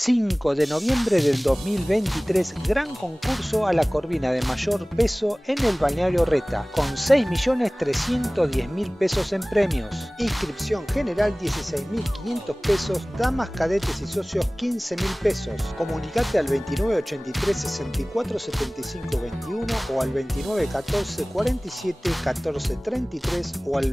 5 de noviembre del 2023, gran concurso a la corvina de mayor peso en el balneario Reta, con 6.310.000 pesos en premios. Inscripción general 16.500 pesos, damas, cadetes y socios 15.000 pesos. Comunicate al 2983 64 75 21 o al 2914 47 14 33 o al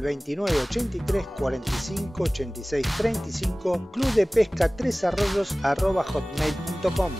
2983 45 86 35 Club de Pesca Tres Arroyos arroba hotmail.com